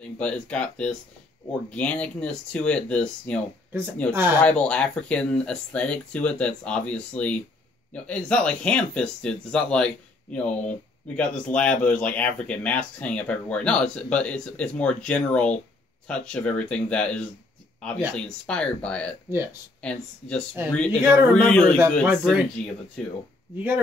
thing, but it's got this organicness to it. This you know you know uh, tribal African aesthetic to it. That's obviously you know it's not like ham fisted. It's not like you know we got this lab, but there's like African masks hanging up everywhere. No, it's but it's it's more general touch of everything that is obviously inspired by it, Yes. and it's just And re- you gotta remember really that good vibra- synergy of the two. You got to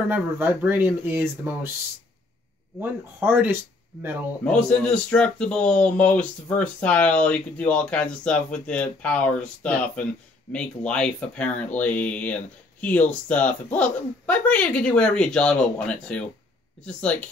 remember, vibranium is the most one hardest metal. Most world. indestructible, most versatile. You could do all kinds of stuff with it, power stuff, and make life apparently, and heal stuff. And blah. Vibranium can do whatever you jolly want it to. It's just like,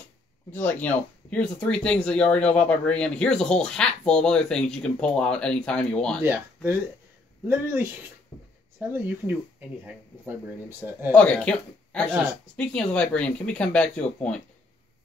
just like you know, here's the three things that you already know about vibranium. Here's a whole hat full of other things you can pull out anytime you want. Yeah, there's literally. Sadly, you can do anything with vibranium set. Uh, Okay. uh, Can, actually, uh, speaking of the vibranium, can we come back to a point?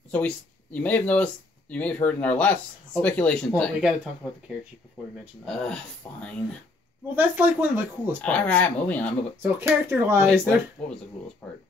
So we, you may have noticed, you may have heard in our last Oh, speculation well, thing. we got to talk about the characters before we mention that. Ugh, fine. well, that's like one of the coolest parts. All right, moving on. Moving. So character wise, what, what was the coolest part?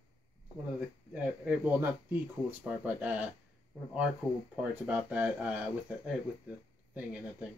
one of the uh, uh, well, not the coolest part, but uh, one of our cool parts about that uh, with the uh, with the thing and the thing.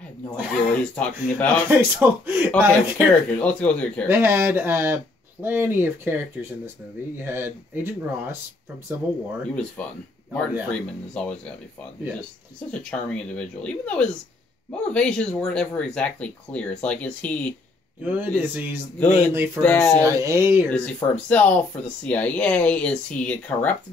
I have no idea what he's talking about. Okay, so Okay, uh, characters. Let's go through characters. They had uh, plenty of characters in this movie. You had Agent Ross from Civil War. He was fun. Oh, Martin yeah. Freeman is always gonna be fun. He's Yeah. just he's such a charming individual. Even though his motivations weren't ever exactly clear. It's like is he Good? Is he good, mainly for bad? CIA or Is he for himself, for the CIA? Is he a corrupt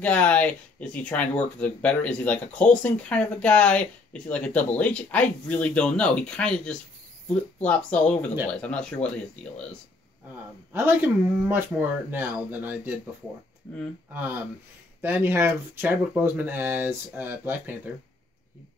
guy? Is he trying to work with the better? Is he like a Coulson kind of a guy? Is he like a double agent? I really don't know. He kind of just flip flops all over the Yeah. place. I'm not sure what his deal is. Um, I like him much more now than I did before. Mm. Um, then you have Chadwick Boseman as uh, Black Panther.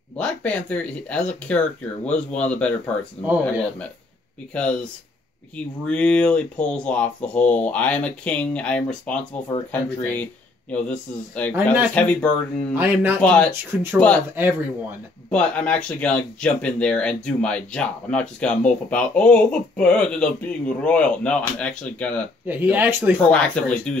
Black Panther, as a character, was one of the better parts of the movie. Oh, I will yeah. admit, because he really pulls off the whole "I am a king. I am responsible for a country." Everything. You know, this is a I'm not this heavy burden. I am not but in control but- of everyone. but I'm actually gonna jump in there and do my job. I'm not just gonna mope about oh the burden of being royal. No, I'm actually gonna Yeah, he you know, actually proactively do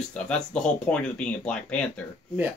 stuff. That's the whole point of being a Black Panther. Yeah,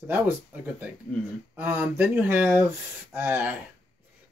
so that was a good thing. Mm-hmm. Um, then you have uh,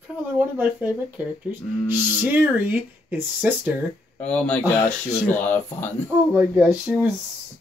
probably one of my favorite characters, Mm. Shuri, his sister. Oh my gosh, she was she- a lot of fun. Oh my gosh, she was.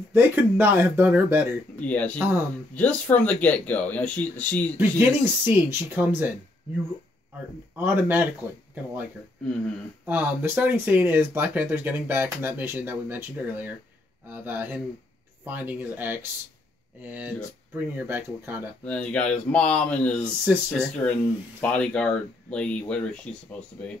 They could not have done her better. Yeah, she Um, just from the get go. You know, she she beginning she's- scene, she comes in. You are automatically gonna like her. Mhm. Um, the starting scene is Black Panther's getting back from that mission that we mentioned earlier, uh, him finding his ex and Yeah. bringing her back to Wakanda. And Then you got his mom and his Sister. sister and bodyguard lady, whatever she's supposed to be.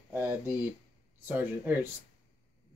Uh, the sergeant or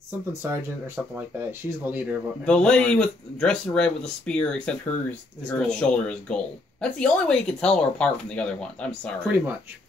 something sergeant or something like that. She's the leader of The lady with dressed in red with a spear, except hers Is her gold. shoulder is gold. That's the only way you can tell her apart from the other ones. I'm sorry. pretty much,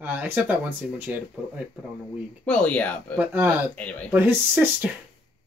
uh, except that one scene when she had to put put on a wig. Well, yeah, but, But, uh, anyway, But his sister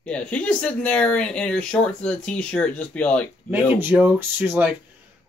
yeah, she's just sitting there in, in her shorts and a t-shirt, just be like making jokes. She's like,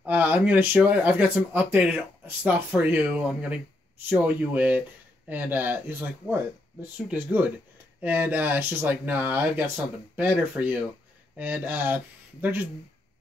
uh, "I'm gonna show. I've got some updated stuff for you. I'm gonna show you it." And uh, he's like, "What? This suit is good." And uh, she's like, "Nah, I've got something better for you." And uh, they're just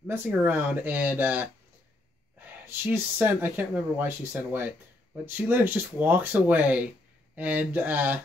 messing around, and uh, she's sent. I can't remember why she's sent away, but she literally just walks away, and uh,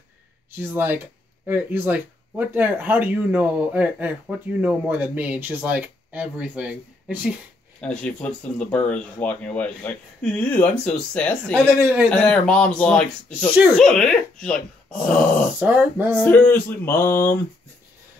she's like, er, he's like, "What? Uh, how do you know? Er, er, what do you know more than me?" And she's like, "Everything." And she, and she flips them the bird, just walking away. She's like, "Ew, I'm so sassy." and then, and And then her mom's like, like, she's like, "Shoot." She's like, "Ugh, sorry, man. seriously, mom."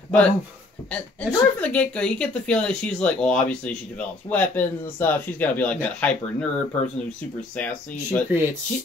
But Um, And, and And right from the get go, you get the feeling that she's like, well, obviously she develops weapons and stuff. She's got to be like Yeah. that hyper nerd person who's super sassy. she but creates. she,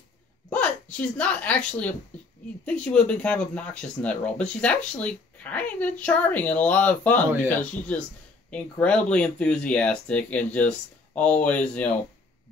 but she's not actually. A, you think she would have been kind of obnoxious in that role, but she's actually kind of charming and a lot of fun Oh, yeah. because she's just incredibly enthusiastic and just always, you know,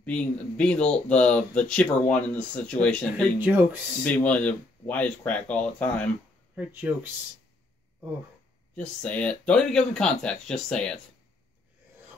being being the the, the chipper one in the situation, her being jokes. being willing to wisecrack all the time. her jokes. Oh. Just say it. Don't even give them context. Just say it.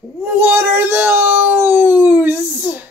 What are those?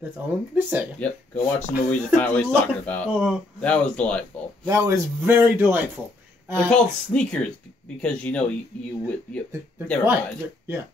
That's all I'm gonna say. Yep, go watch the movies and find what he's talking about. Oh, That was delightful. that was very delightful. They're Uh, called sneakers because you know you you would. You, They're, they're Never quiet. mind. They're- yeah.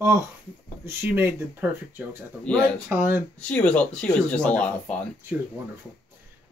Oh, she made the perfect jokes at the right time. She was she, She was, was just a lot of fun. She was wonderful.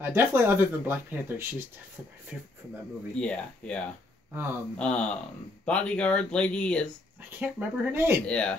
Uh, definitely, other than Black Panther, she's definitely my favorite from that movie. Yeah, yeah. Um, Um, bodyguard lady is I can't remember her name. yeah.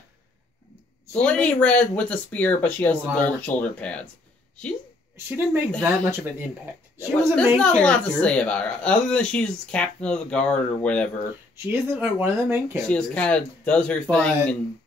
The lady made- red with the spear, but she has the gold shoulder pads. She's She didn't make that much of an impact. She was a There's main not a lot character. to say about her, other than she's captain of the guard or whatever. She is the, uh, one of the main characters. She just kind of does her thing,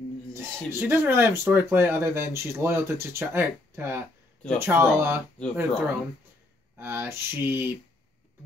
and she, She doesn't really have a story play other than she's loyal to T'Challa, to to the T'Challa, throne, the throne. Uh, she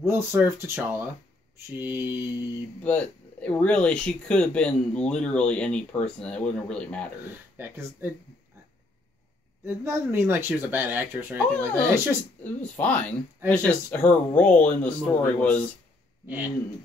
will serve T'Challa. She But really, she could have been literally any person, and it wouldn't have really mattered. yeah, because it it doesn't mean like she was a bad actress or anything Oh, like that. It's just it was fine. it's It's just her role in the, The story was, was-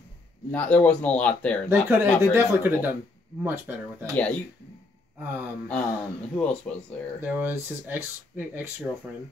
not. There wasn't a lot there. they could they definitely could have done much better with that. Yeah, you. Um, Um, who else was there? there was his ex ex girlfriend.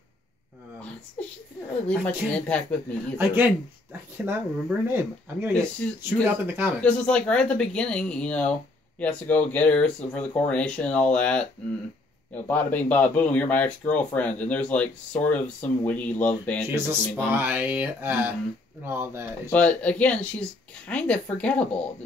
Um, She didn't really leave much of an impact with me either. again, I cannot remember her name. I'm gonna get Because she's- shoot because- up in the comments. Because it's like right at the beginning, you know, he has to go get her for the coronation and all that, and you know, bada bing, bada boom, you're my ex girlfriend, and there's like sort of some witty love banter She's a between spy uh, them. Mhm. and all that. It's But again, she's kind of forgettable.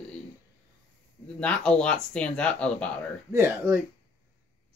Not a lot stands out about her. Yeah, like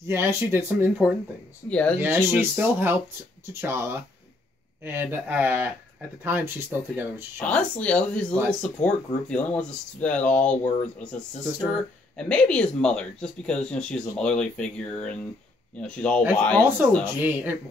yeah, she did some important things. Yeah, yeah, she, was- still helped T'Challa, and uh, at the time she's still together with T'Challa. Honestly, of his little support group, the only ones that stood at all were was his sister, Sister. and maybe his mother, just because you know she's a motherly figure and you know she's all wise. also. James.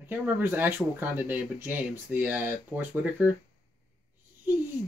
I can't remember his actual Wakanda name, but James, the uh, Forest Whitaker, he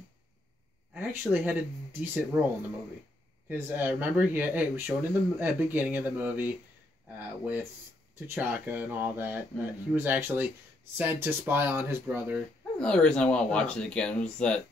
actually had a decent role in the movie. Because uh, remember, he it was shown in the uh, beginning of the movie uh, with T'Chaka and all that. Uh, Mhm. he was actually sent to spy on his brother. That's another reason I want to watch Oh. it again was that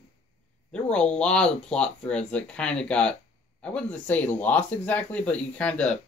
there were a lot of plot threads that kind of got I wouldn't say lost exactly, but you kind of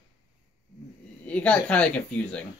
it got Yeah. kind of confusing.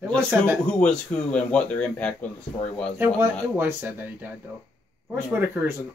It was said who, that who was who and what their impact on the story was. it was it was said that he died though. Forest Yeah. Whitaker is a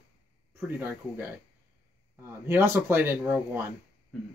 pretty darn cool guy. Um, he also played in Rogue One. Hmm.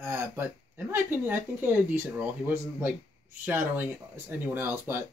Uh, but in my opinion, I think he had a decent role. He wasn't like shadowing anyone else, but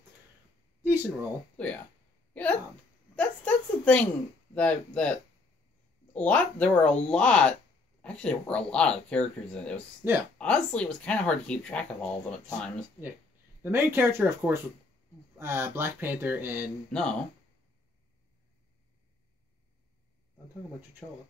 decent role. So yeah, yeah. That, Um, that's that's the thing that that a lot. There were a lot. Actually, there were a lot of characters in it. It was Yeah. Honestly, it was kind of hard to keep track of all of them at times. Yeah. the main character, of course, was uh, Black Panther, and No, I'm talking about T'Challa.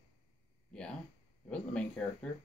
yeah, he wasn't the main character.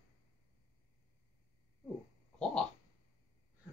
Who? Klaue.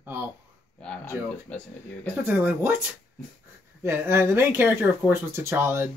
Oh, I'm, I'm just messing with you I was about to say, like, what? yeah, uh, the main character, of course, was T'Challa,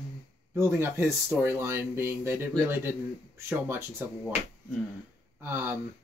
building up his storyline. Being they did really didn't show much in Civil War. Mm. Um,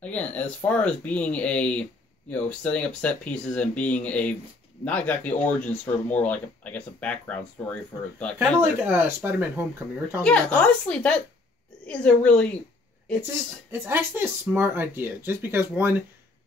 Again, as far as being a you know setting up set pieces and being a not exactly origin story, but more like a, I guess a background story for Black kind of like Panther. uh, Spider-Man: Homecoming. We were talking yeah, about that. honestly, that is a really It's it's it's, it's actually a smart idea, just because one,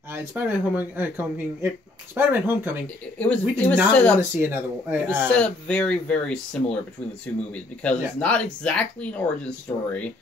uh, in Spider-Man uh, Homecoming, it, Spider-Man: Homecoming, it, it was we it did was not want up to see another one. Uh, it was uh, set up very very similar between the two movies because it's not exactly an origin story.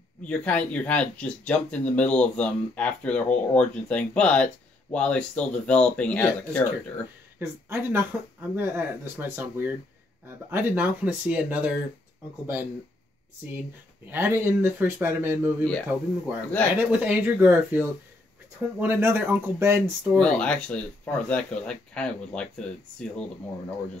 You're kind you're kind of just jumped in the middle of them after their whole origin thing, but while they're still developing Yeah, as a as a character. Because I did not. I'm gonna. Uh, this might sound weird, uh, but I did not want to see another Uncle Ben scene. We had it in the first Spider-Man movie Yeah. with Tobey Maguire. We had it with Andrew Garfield. We don't want another Uncle Ben story. Well, actually, as far as that goes, I kind of would like to see a little bit more of an origin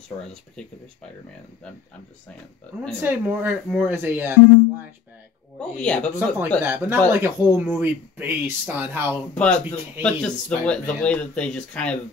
story on this particular Spider-Man. I'm, I'm just saying, but I want anyway. say more, more as a uh, flashback or Oh, a- yeah, but- something but- like but- that, but not but- like a whole movie based on how but he the, but just the way the way that they just kind of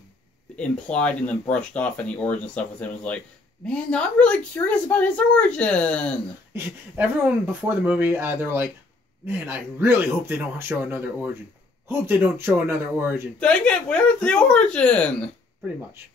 implied and then brushed off any origin stuff with him was like, man, now I'm really curious about his origin. Everyone before the movie, uh, they were like, "Man, I really hope they don't show another origin. Hope they don't show another origin." Dang it, where's the origin? Pretty much.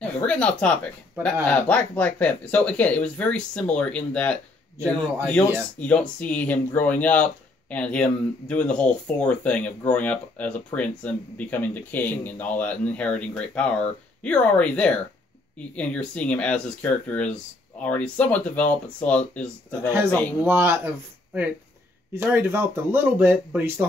Anyway, we're getting off topic. But, uh, uh, Black Black Panther. So again, it was very similar in that General you, you idea. don't you don't see him growing up and him doing the whole Thor thing of growing up as a prince and becoming the king King. and all that and inheriting great power. You're already there, and you're seeing him as his character is already somewhat developed, but still is developing. has a lot of. It, he's already developed a little bit, but he still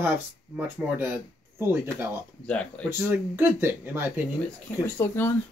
has much more to fully develop, Exactly. which is a good thing in my opinion. is camera still going?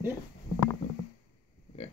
Yeah. Okay.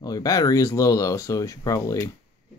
Well, your battery is low though, so we should probably.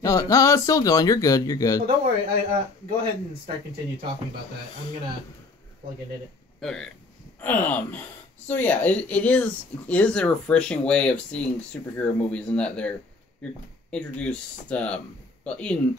No, no, it's still going. You're good. You're good. Well, don't worry. I uh, go ahead and start continue talking about that. I'm gonna plug it in it. Okay. Um. So yeah, it, it is it is a refreshing way of seeing superhero movies in that they're you're introduced um well in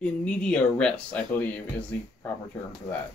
in media res I believe is the proper term for that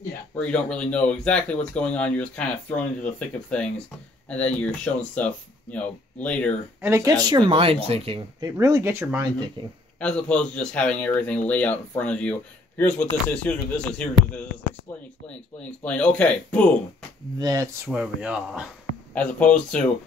Yeah. where you don't really know exactly what's going on you're just kind of thrown into the thick of things and then you're shown stuff you know later And it gets your mind along. thinking. It really gets your mind Mhm. thinking. as opposed to just having everything laid out in front of you. Here's what this is. Here's what this is. Here's what this is. Explain, explain, explain, explain. Okay, boom. That's where we are. As opposed to,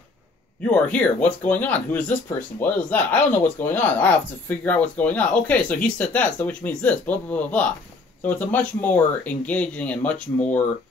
you are here. What's going on? Who is this person? What is that? I don't know what's going on. I have to figure out what's going on. Okay, so he said that, so which means this. Blah blah blah blah. So it's a much more engaging and much more.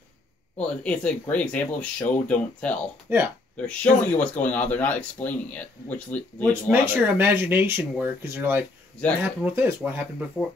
Well, it's a great example of show don't tell. Yeah. They're showing you what's going on. They're not explaining it, which le- Which a lot makes of- your imagination work because you're like, exactly what happened with this? What happened before?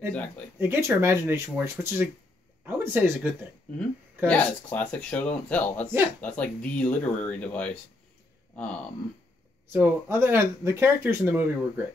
It, exactly. It gets your imagination works, which is a, I would say is a good thing. Mhm. 'Cause- Yeah, it's classic show don't tell. That's Yeah. that's like the literary device. Um, So other uh, the characters in the movie were great.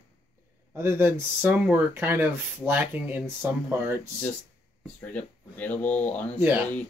Other than some were kind of lacking in some Mhm. parts. just straight up forgettable. Honestly,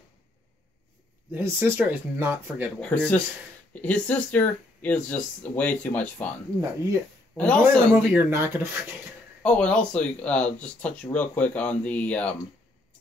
Yeah. his sister is not forgettable. her You're- sis, his sister is just way too much fun. No. When And also- the movie, you're not gonna forget. Oh, and also uh, just touch real quick on the um,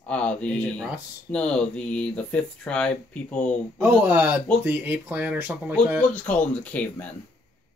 uh, the Agent Ross. no, no, the the fifth tribe people. Oh, uh, Well- the ape clan or something like we'll, that. we'll just call them the cavemen.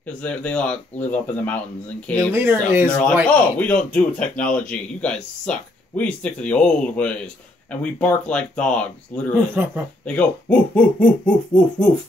Because they they all live up in the mountains and caves. and leader and is they're like, "Oh, we don't do technology. You guys suck. We stick to the old ways, and we bark like dogs. Literally, they go woof woof woof woof woof woof.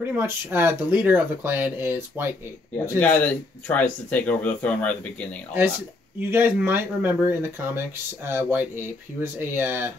Pretty much, uh, the leader of the clan is White Ape. Yeah, which the is, guy that tries to take over the throne right at the beginning as that. you guys might remember in the comics, uh, White Ape. He was a uh,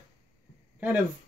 kind of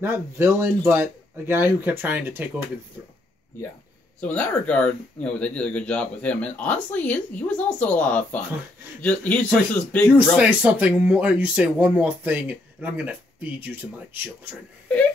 not villain, but a guy who kept trying to take over the throne. Yeah. So in that regard, you know, they did a good job with him, and honestly, he, he was also a lot of fun. just he's just this big. you say something more. You say one more thing, and I'm gonna feed you to my children.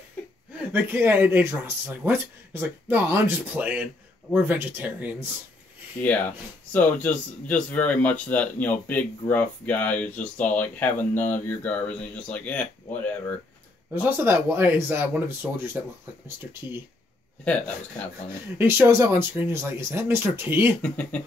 the kid, Agent Ross is like, "What?" He's like, "No, I'm just playing. We're vegetarians." Yeah. So just just very much that you know big gruff guy who's just all like having none of your garbage, and he's just like, eh, whatever. There's also that one uh, one of his soldiers that looked like Mr. T. Yeah, that was kind of funny. He shows up on screen. And he's like, "Is that Mr. T?"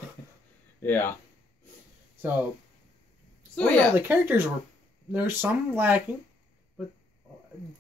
yeah. So, So overall, yeah, the characters were there's some lacking, but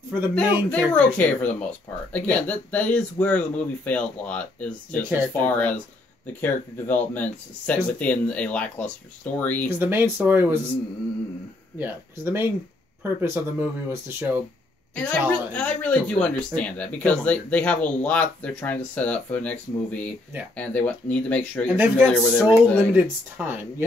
for the they, main, they were okay for the most part. Again, Yeah. that that is where the movie failed a lot. Is just as far as the character development set within a lackluster story. because the main story was Mm. yeah, because the main purpose of the movie was to show. And I, T'Challa re- and I really do understand that because they, they have a lot they're trying to set up for the next movie. Yeah. And they want, need to make sure you're and they've familiar got so everything. limited time. You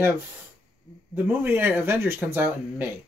have the movie Avengers comes out in May.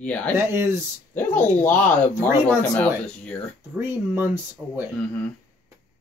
Yeah, I, that is there's a lot of Marvel come out away. this year. three months away. Mm-hmm.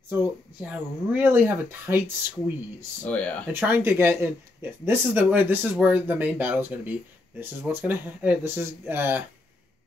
So yeah, really have a tight squeeze. Oh yeah. and trying to get in. Yes, this is the this is where the main battle is going to be. This is what's going to. Uh, this is uh,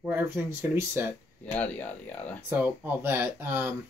where everything's going to be set. Yada yada yada. So all that. Um,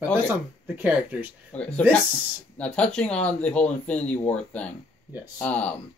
but that's on the characters. Okay, so this now touching on the whole Infinity War thing. yes. Um,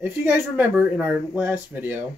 if you guys remember in our last video,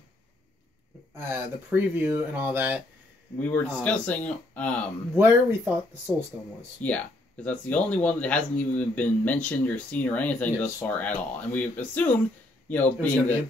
uh, the preview and all that, we were Um, discussing um, where we thought the Soul Stone was. yeah, because that's the only one that hasn't even been mentioned or seen or anything Yes. thus far at all, and we assumed, you know, was being that be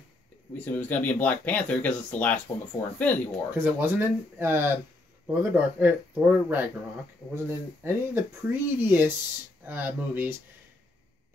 we assumed it was going to be in Black Panther because it's the last one before Infinity War. because it wasn't in uh, Thor the Dark, uh, Thor Ragnarok. It wasn't in any of the previous uh, movies,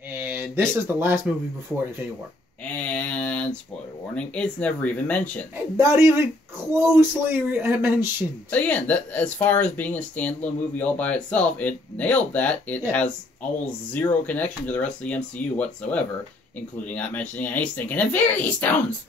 and this is the last movie before Infinity War. And spoiler warning, it's never even mentioned. And not even closely re- uh, mentioned. Again, that as far as being a standalone movie all by itself, it nailed that. It Yeah. has almost zero connection to the rest of the MCU whatsoever, including not mentioning any stinking Infinity Stones.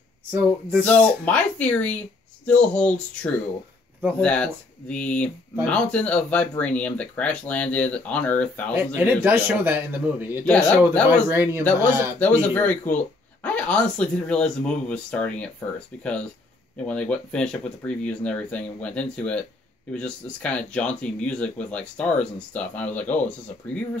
So this, So my theory still holds true the whole that the Vib- mountain of vibranium that crash landed on Earth thousands and, of and years it does ago, show that in the movie. It yeah, does that, show the that was vibranium. that was uh, a, that was a very cool. I honestly didn't realize the movie was starting at first because you know, when they went, finished up with the previews and everything and went into it, it was just this kind of jaunty music with like stars and stuff. And I was like, oh, is this a preview for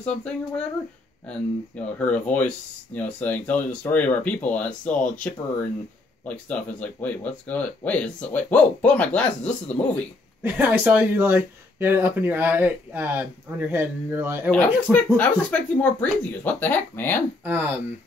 something or whatever? And you know, heard a voice, you know, saying, "Tell me the story of our people." And it's still all chipper and like stuff. It's like, wait, what's going? Wait, is this a, wait, whoa, put on my glasses. This is the movie. I saw you like you had it up in your eye, uh, on your head, and you're like, oh, I was, expect- I was expecting more previews. What the heck, man? Um,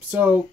so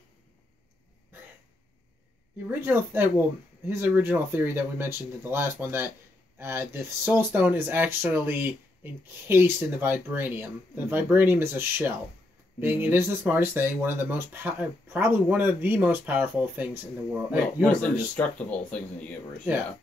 the original, th- well, his original theory that we mentioned in the last one that uh, the Soul Stone is actually encased in the vibranium. The Mhm. vibranium is a shell. Being Mhm. it is the smartest thing, one of the most uh, probably one of the most powerful things in the world, uh, most indestructible things in the universe. Yeah. Yeah.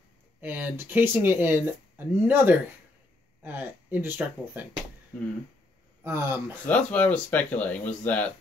and casing it in another uh, indestructible thing. Mhm. Um, So that's what I was speculating was that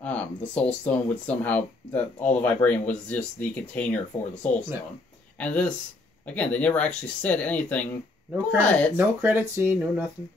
um, the Soul Stone would somehow that all the vibranium was just the container for the Soul Yeah. Stone, and this again they never actually said anything, no But- credit, no credit scene, no nothing.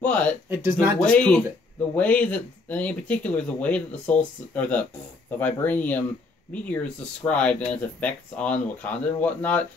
but It does not way- disprove it. The way that in particular the way that the Soul or the the vibranium meteor is described and its effects on Wakanda and whatnot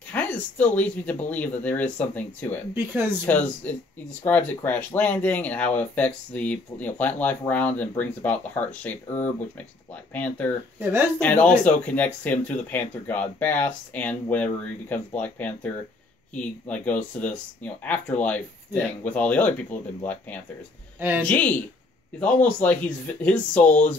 kind of still leads me to believe that there is something to it. Because because it, it describes it crash landing and how it affects the you know plant life around and brings about the heart shaped herb, which makes it the Black Panther, yeah, that's the and one that- also connects him to the Panther god Bast. And whenever he becomes Black Panther, he like goes to this you know afterlife thing with all the other people who've been Black Panthers. And Gee, it's almost like he's his soul is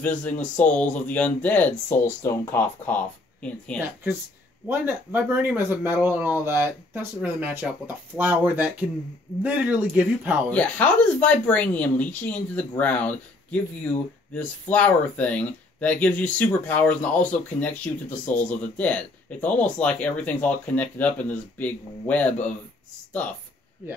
visiting the souls of the undead. Soul Stone cough cough hint hint. yeah, because one vibranium as a metal and all that doesn't really match up with a flower that can literally give you power. Yeah, how does vibranium leaching into the ground give you this flower thing that gives you superpowers and also connects you to the souls of the dead? It's almost like everything's all connected up in this big web of stuff. yeah.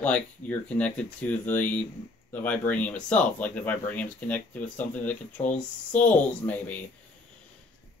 Like you're connected to the the vibranium itself, like the vibranium is connected with something that controls souls, maybe.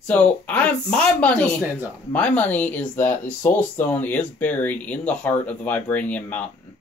So I'm It's- my money. still stands on. My money is that the Soul Stone is buried in the heart of the Vibranium Mountain,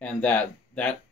and that that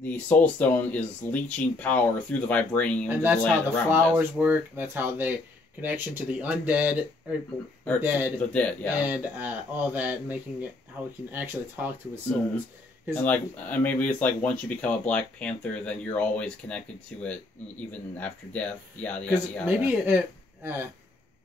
the Soul Stone is leaching power through the vibranium. And that's the how the flowers work. That's how they connection to the undead or, it. Or dead the dead, yeah. and uh, all that, making it how it can actually talk to his souls. 'Cause- And like uh, maybe it's like once you become a Black Panther, then you're always connected to it, even after death. Yeah, Because maybe it, uh,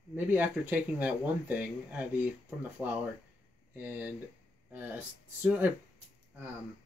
maybe after taking that one thing uh, the from the flower, and uh, soon, uh, um,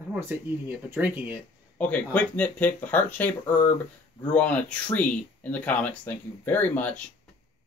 I don't want to say eating it, but drinking it. Okay, quick Um, nitpick: the heart-shaped herb grew on a tree in the comics. Thank you very much.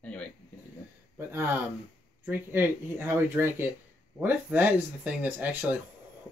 Anyway, continue. But um, drink uh, how he drank it. What if that is the thing that's actually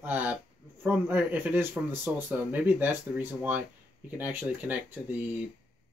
uh, from, or if it is from the Soul Stone? Maybe that's the reason why he can actually connect to the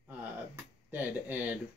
uh, dead and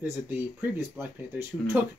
visit the previous Black Panthers who Mhm. took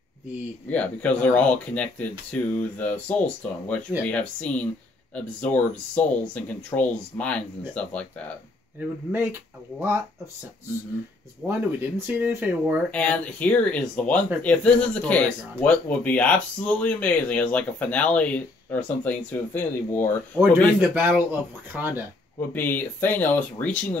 the Yeah, because they're Uh, all connected to the Soul Stone, which Yeah. we have seen absorbs souls and controls minds and Yeah. stuff like that. And it would make a lot of sense. hmm Because one, we didn't see it in Infinity War. And here is the one. If this is the case, what would be absolutely amazing is like a finale or something to Infinity War, or during be, the Battle of Wakanda. would be Thanos reaching the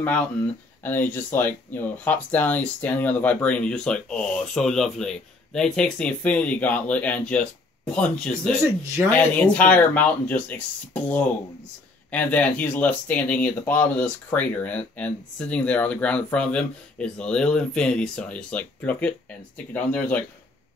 mountain and then he just like you know hops down. He's standing on the vibranium. He's just like, oh, so lovely. Then he takes the Infinity Gauntlet and just punches There's it. a giant and the entire mountain just explodes. And then he's left standing at the bottom of this crater, and, and sitting there on the ground in front of him is the little Infinity Stone. I just like pluck it and stick it on there. It's like,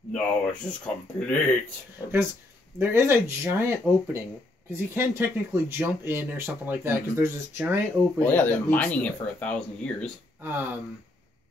no, it's just complete. Because there is a giant opening. Because he can technically jump in or something like that. Because Mhm. there's this giant opening. well, yeah, they've been mining to it for a thousand years. Um,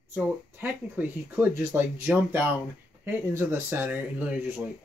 so technically, he could just like jump down, hit into the center, and literally just like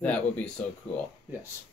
That would be so cool. yes.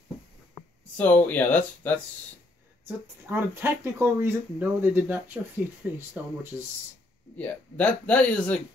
So yeah, that's that's So on a technical reason, no, they did not show the Infinity Stone, which is yeah that that is a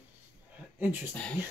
interesting.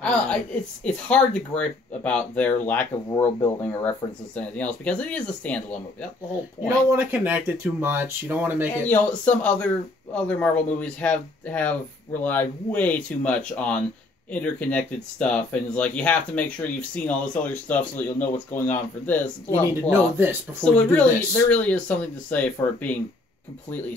I, I, it's it's hard to gripe about their lack of world building or references to anything else because it is a standalone movie. That's the whole point. you don't want to connect it too much. You don't want to make and it. you know some other other Marvel movies have have relied way too much on interconnected stuff, and it's like you have to make sure you've seen all this other stuff so that you'll know what's going on for this. you blah, need to know this before So you it really this. there really is something to say for it being completely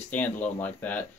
standalone like that.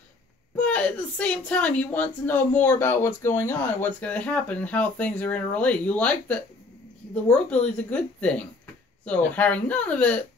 But at the same time, you want to know more about what's going on and what's going to happen and how things are interrelated. You like the the world building is a good thing. So Yeah. having none of it,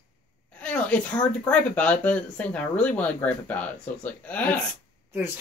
I don't know it's hard to gripe about it, but at the same time, I really want to gripe about it. So it's like, ah. It's, there's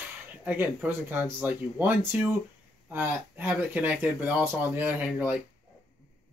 again pros and cons. Is like you want to uh, have it connected, but also on the other hand, you're like,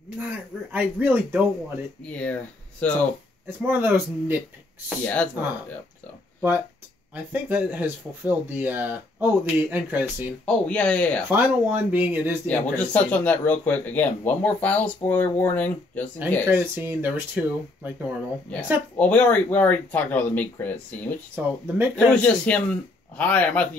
not. Re- I really don't want it. yeah. So, So- It's more of those nitpicks. yeah, that's more of it. So But I think that has fulfilled the. Uh, oh, the end credit scene. oh yeah, yeah, yeah. Final one being it is the Yeah, end we'll just touch scene. on that real quick. Again, one more final spoiler warning, just in case. end case. credit scene. There was two, like normal. Yeah. Except well, we already we already talked about the mid credit scene, which so the mid credit. it was just him. Hi, I'm at the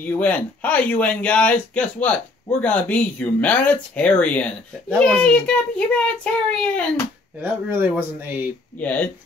UN. Hi, UN guys. Guess what? We're gonna be humanitarian. That yeah, wasn't- you gotta be humanitarian. Yeah, that really wasn't a. Yeah, it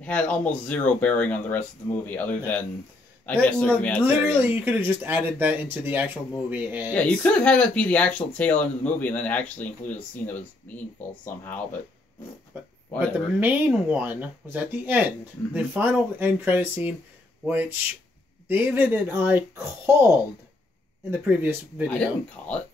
had almost zero bearing on the rest of the movie, other than I guess they're li- humanitarian. literally, you could have just added that into the actual movie. And Yeah, you could have had that be the actual tail end of the movie, and then actually include a scene that was meaningful somehow. But But- But the main one was at the end, the Mhm. final end credit scene, which David and I called in the previous video. I didn't call it.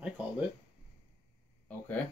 I called it Okay.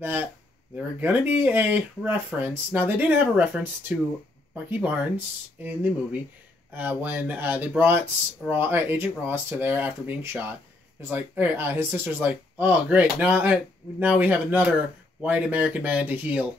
that there were going to be a reference. Now they did have a reference to Bucky Barnes in the movie uh, when uh, they brought Ra- uh, Agent Ross to there after being shot. It was like er, uh, his sister's like, "Oh, great! Now, uh, now we have another white American man to heal."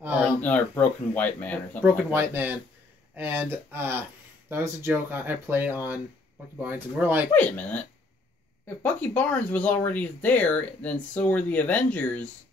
Or Um, another broken white man or something. broken like white man, and uh, that was a joke I I played on Bucky Barnes, and we're like, Wait a minute. If Bucky Barnes was already there, then so were the Avengers.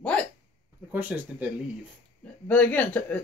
What? the question is, did they leave? But again, t- uh,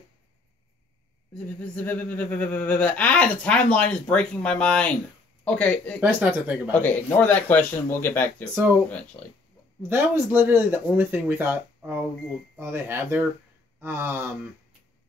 ah, the timeline is breaking my mind. Okay. Best not to think about Okay, it. Okay, ignore that question. We'll get back to it So eventually. that was literally the only thing we thought. Oh, well, oh they have their, um,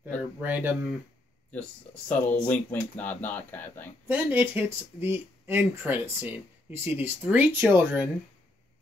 their random. Just subtle wink, wink, nod, nod kind of thing. Then it hits the end credit scene. You see these three children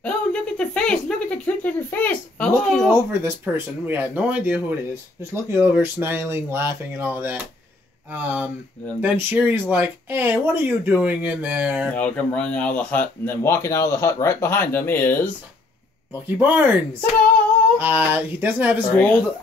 Oh, look at the face! Look at the cute little face! Oh. looking over this person. We had no idea who it is. Just looking over, smiling, laughing, and all that. Um, Then, then Shuri's like, "Hey, what are you doing in there?" they'll come running out of the hut, and then walking out of the hut right behind him is Bucky Barnes. ta-da! Uh, he doesn't have his Very gold.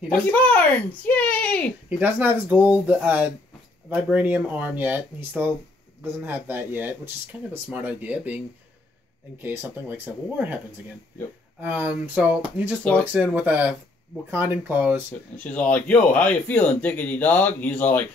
He Bucky doesn't. Barnes! Yay! He doesn't have his gold uh, vibranium arm yet. He still doesn't have that yet, which is kind of a smart idea, being in case something like Civil War happens again. Yep. Um. So he just So walks in with a Wakandan clothes. And she's all like, "Yo, how you feeling, diggity dog?" And he's all like,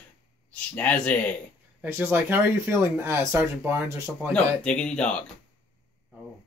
"Schnazzy." And she's like, "How are you feeling, uh, Sergeant Barnes, or something like that? no, diggity dog. Oh.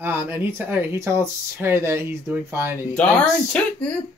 Um. And he t- uh, he tells her that he's doing fine, and he Darn thanks, tootin'!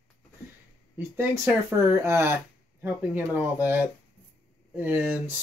he thanks her for uh, helping him and all that, and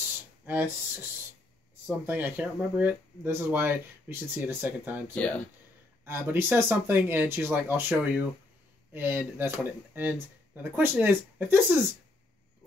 asks something. I can't remember it. This is why we should see it a second time. So Yeah. uh, but he says something, and she's like, "I'll show you," and that's when it ends. Now the question is, if this is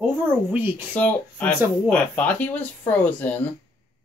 over a week, So From I, Civil War. I thought he was frozen,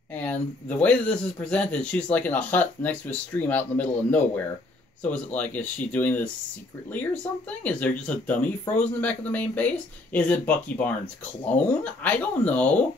and the way that this is presented, she's like in a hut next to a stream out in the middle of nowhere. So is it like is she doing this secretly or something? Is there just a dummy frozen back of the main base? Is it Bucky Barnes' clone? I don't know.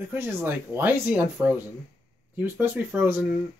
The question is like, why is he unfrozen? He was supposed to be frozen.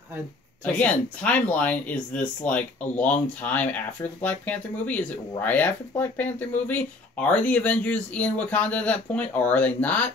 Again, timeline is this like a long time after the Black Panther movie? Is it right after the Black Panther movie? Are the Avengers in Wakanda at that point, or are they not?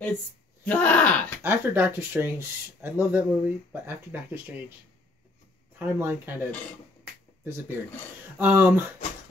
It's ah. after Doctor Strange, I love that movie, but after Doctor Strange, timeline kind of disappeared. Um,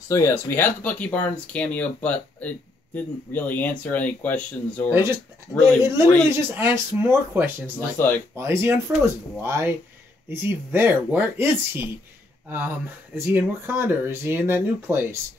So yes, we had the Bucky Barnes cameo, but it didn't really answer any questions or they just really they, it literally just asks more questions like, like why is he unfrozen? Why is he there? Where is he? Um, is he in Wakanda or is he in that new place?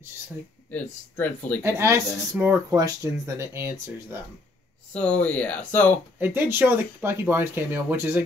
It's just like it's dreadfully it asks more questions than it answers them. So yeah, so It did show the Bucky Barnes cameo, which is a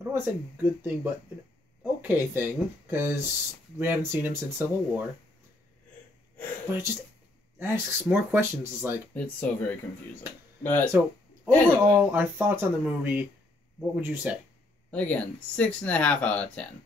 I don't want to say good thing, but an okay thing because we haven't seen him since Civil War. But it just asks more questions. It's like it's so very confusing. But so overall, our thoughts on the movie. What would you say? again, six and a half out of ten.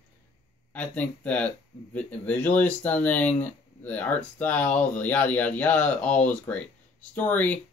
I think that vi- visually stunning, the art style, the yada yada yada, all was great. Story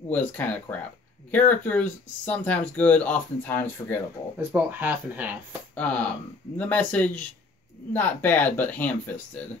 was kind of crap. Characters sometimes good, oftentimes forgettable. It's about half and half. Um, the message not bad, but ham-fisted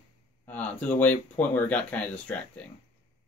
uh, to the way point where it got kind of distracting.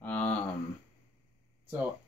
Um, So,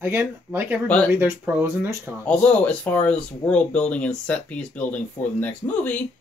again, like every But- movie, there's pros and there's cons. although, as far as world building and set piece building for the next movie,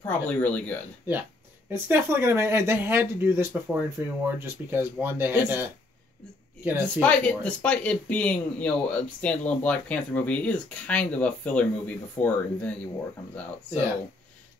probably really good. Yeah, it's definitely gonna make. They had to do this before Infinity War just because one, they had It's- to. Get a despite it, it. despite it being you know a standalone Black Panther movie, it is kind of a filler movie before Infinity War comes out. So Yeah.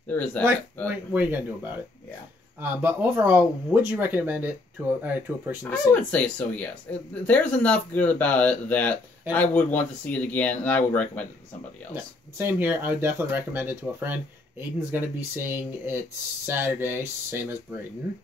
there is that. Like, what, what are you gonna do about it? yeah, Uh, but overall, would you recommend it to a uh, to a person to I see? would say so. Yes, there's enough good about it that And- I would want to see it again, and I would recommend it to somebody else. No, same here. I would definitely recommend it to a friend. Aiden's going to be seeing it Saturday, same as Braden.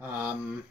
Um,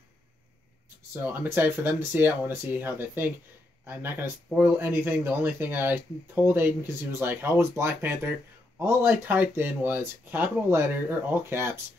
so I'm excited for them to see it. I want to see how they think. I'm not going to spoil anything. The only thing I told Aiden because he was like, "How was Black Panther?" All I typed in was capital letter or all caps.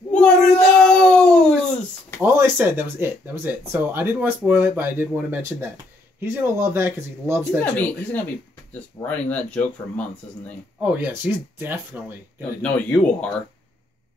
What are those? All I said. That was it. That was it. So I didn't want to spoil it, but I did want to mention that he's gonna love that because he loves He's that gonna joke. be he's gonna be just writing that joke for months, isn't he? Oh yes, he's definitely. Gonna do No, you are.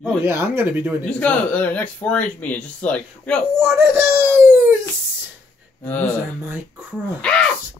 Oh yeah, I'm gonna be doing You it. just as got well. uh, next 4-H meeting. It's just like we got, What are those? Those uh, are my crocs.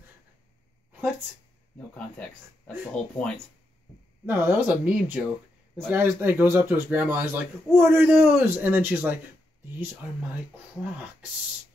What? no context. That's the whole point. No, that was a meme joke. This What? guy is- like, goes up to his grandma and is like, "What are those?" And then she's like, "These are my crocs."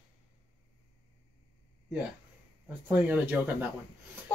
Yeah, I was playing on a joke on that one,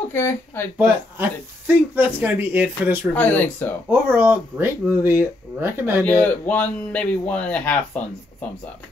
Okay, I but I think that's gonna be it for this review. I think so. Overall, great movie. Recommend it. it one, maybe one and a half thumbs thumbs up.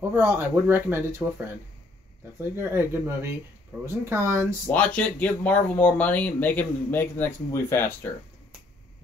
Overall, I would recommend it to a friend. Definitely a a good movie. Pros and cons. Watch it. Give Marvel more money. Make him make the next movie faster.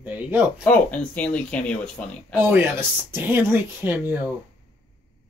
There you go. Oh, and the Stan Lee cameo was funny. Oh yeah, the Stan Lee cameo.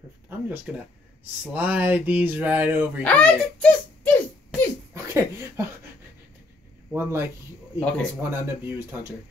Perfect. I'm just gonna slide these right over here. Ah, this, this, this. Okay. one like equals Okay. one unabused hunter.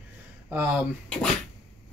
Um.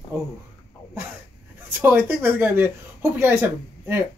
Oh. so I think that's gonna be it. Hope you guys have eh,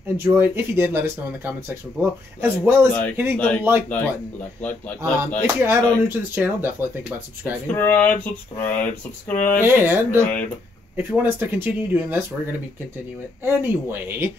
enjoyed. If you did, let us know in the comment section below, as well as like, hitting like, the like, like, button. Like, like, like, Um, like, if you're at all new to this channel, definitely think about subscribing. Subscribe, subscribe, subscribe, And- subscribe. If you want us to continue doing this, we're going to be continuing anyway.